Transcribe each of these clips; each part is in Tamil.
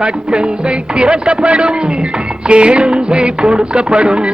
தட்டுங்கள் திறக்கப்படும் கேளுங்கள் கொடுக்கப்படும்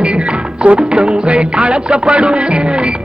கொட்டுங்கள் அளக்கப்படும்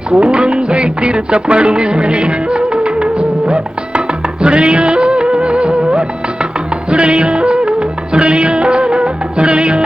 கூறுங்கள் திருத்தப்படும். சுடலியோ சுடலியோ சுடலியோ சுடலியோ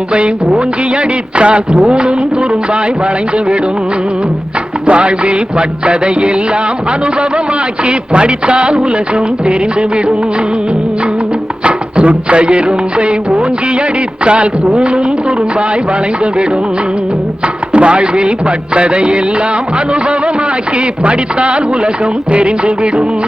எறும்பை ஊங்கி அடித்தால் தூணும் துரும்பாய் வளைந்து விடும். வாழ்வில் பட்டதை எல்லாம் அனுபவமாக்கி படித்தால் உலகம் தெரிந்துவிடும் சுட்ட எறும்பை ஓங்கி அடித்தால் தூணும் துரும்பாய் வளைந்து விடும். வாழ்வில் பட்டதை எல்லாம் அனுபவமாக்கி படித்தால் உலகம் தெரிந்துவிடும்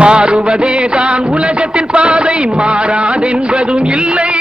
மாறுவதேதான் உலகத்தின் பாதை மாறாதென்பதும் இல்லை.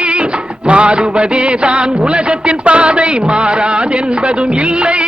மாறுவதேதான் உலகத்தின் பாதை மாறாதென்பதும் இல்லை.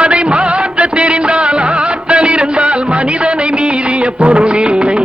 அதை மாற்ற தெரிந்தால் ஆற்றல் இருந்தால் மனிதனை மீறிய பொருள் இல்லை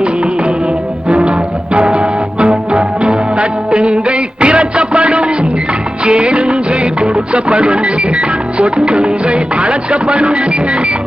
தட்டுங்கள் திறக்கப்படும் கேளுங்கள் கொடுக்கப்படும் கொட்டுங்கள் அளக்கப்படும்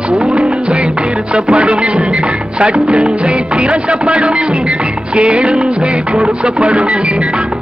கூறுங்கள் திருத்தப்படும் தட்டுங்கள் திறக்கப்படும் கேளுங்கள் கொடுக்கப்படும்.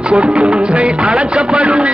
கொட்டுங்கள் அளக்கப்படும்.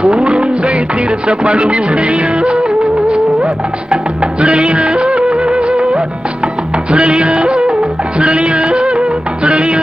கூறுங்கள் திருத்தப்படும். சுடலியோ சுடலியோ சுடலியோ சுடலியோ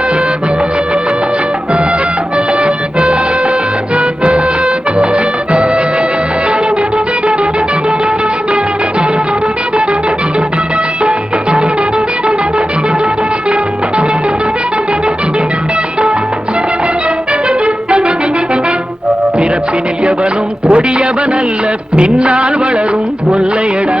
எவனும் கொடியவன் அல்ல பின்னால் வளரும் கொள்ளையடா.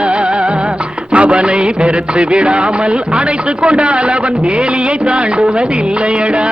அவனை வெறுத்து விடாமல் அணைத்துக் கொண்டால் அவன் வேலியை தாண்டுவதில்லையடா.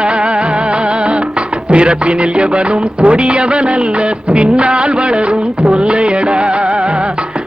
பிறப்பினில் எவனும் கொடியவன் அல்ல பின்னால் வளரும் கொள்ளையடா.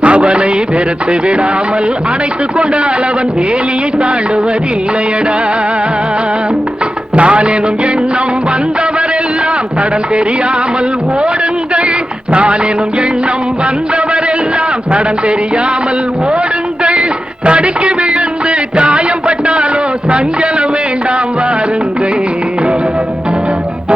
அவனை வெறுத்து விடாமல் அணைத்துக் கொண்டால் அவன் வேலியை தாண்டுவதில்லையடா. தானெனும் எண்ணம் தடம் தெரியாமல் ஓடுங்கள். தானெனும் எண்ணம் வந்தவரெல்லாம் தடம் தெரியாமல் ஓடுங்கள். தடுக்கி விழுந்து காயம் பட்டாலோ சஞ்சலம் வேண்டாம் வாருங்கள்.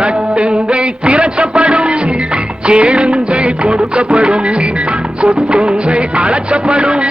தட்டுங்கள் திறக்கப்படும். கேளுங்கள் கொடுக்கப்படும். கொட்டுங்கள் அழைக்கப்படும்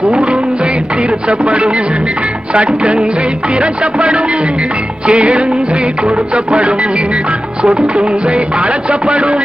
கூறுங்கள் திருத்தப்படும். சட்டங்கள் திரட்டப்படும். கேளுங்கள் கொடுக்கப்படும். கொட்டுங்கள் அழைக்கப்படும்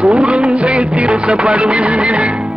கூறுங்கள் திருத்தப்படும்.